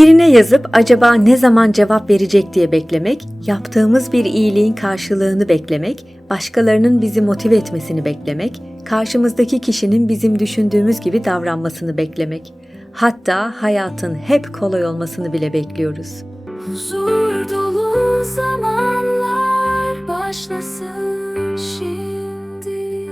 Birine yazıp acaba ne zaman cevap verecek diye beklemek, yaptığımız bir iyiliğin karşılığını beklemek, başkalarının bizi motive etmesini beklemek, karşımızdaki kişinin bizim düşündüğümüz gibi davranmasını beklemek. Hatta hayatın hep kolay olmasını bile bekliyoruz. Huzur dolu zamanlar başlasın şimdi.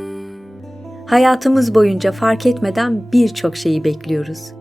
Hayatımız boyunca fark etmeden birçok şeyi bekliyoruz.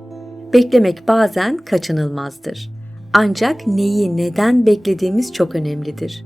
Beklemek bazen kaçınılmazdır. Ancak neyi neden beklediğimiz çok önemlidir.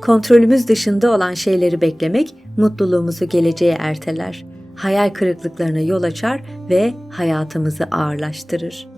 Kontrolümüz dışında olan şeyleri beklemek mutluluğumuzu geleceğe erteler, hayal kırıklıklarına yol açar ve hayatımızı ağırlaştırır.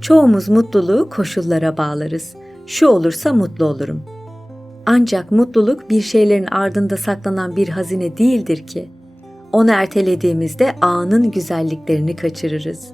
Çoğumuz mutluluğu koşullara bağlarız. Şu olursa mutlu olurum. Ancak mutluluk bir şeylerin ardında saklanan bir hazine değildir ki. Onu ertelediğimizde anın güzelliklerini kaçırırız.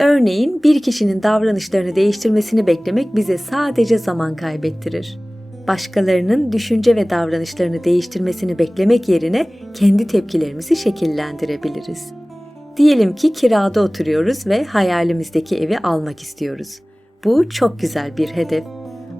Örneğin bir kişinin davranışlarını değiştirmesini beklemek bize sadece zaman kaybettirir. Başkalarının düşünce ve davranışlarını değiştirmesini beklemek yerine kendi tepkilerimizi şekillendirebiliriz. Diyelim ki kirada oturuyoruz ve hayalimizdeki evi almak istiyoruz. Bu çok güzel bir hedef.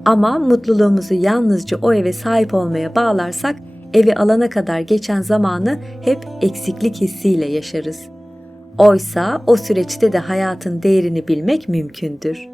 Ama mutluluğumuzu yalnızca o eve sahip olmaya bağlarsak evi alana kadar geçen zamanı hep eksiklik hissiyle yaşarız. Oysa o süreçte de hayatın değerini bilmek mümkündür.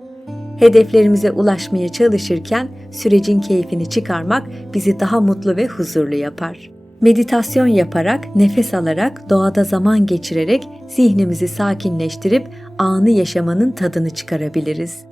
Hedeflerimize ulaşmaya çalışırken sürecin keyfini çıkarmak bizi daha mutlu ve huzurlu yapar. Meditasyon yaparak, nefes alarak, doğada zaman geçirerek zihnimizi sakinleştirip anı yaşamanın tadını çıkarabiliriz.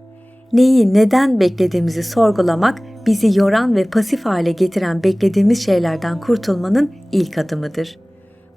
Neyi neden beklediğimizi sorgulamak bizi yoran ve pasif hale getiren beklediğimiz şeylerden kurtulmanın ilk adımıdır.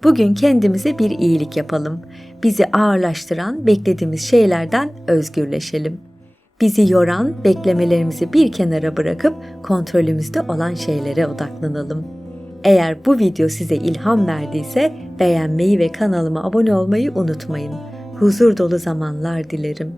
Bugün kendimize bir iyilik yapalım. Bizi ağırlaştıran beklediğimiz şeylerden özgürleşelim. Bizi yoran beklemelerimizi bir kenara bırakıp kontrolümüzde olan şeylere odaklanalım. Eğer bu video size ilham verdiyse beğenmeyi ve kanalıma abone olmayı unutmayın. Huzur dolu zamanlar dilerim.